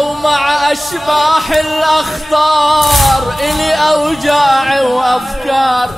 ومع أشباح الأخطار إلي أوجاع وأفكار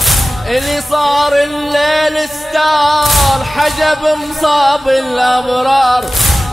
اللي صار الليل استار حجب مصاب الأبرار.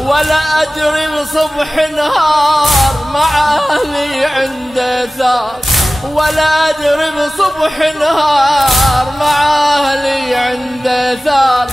ولا أدري بصبح نهار مع أهلي عند ثار. ولا أدري بصبح نهار مع أهلي عند ثار.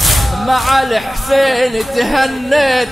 مع الحسين تهنيت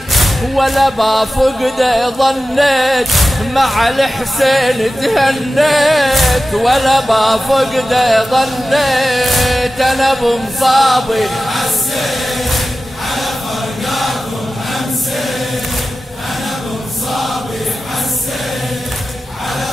ولا بفقده ظنيت. مع الحسين تهنيت ولا بفقده ظنيت. أنا بمصابي حسيت على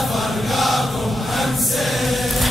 فرقاكم امسيت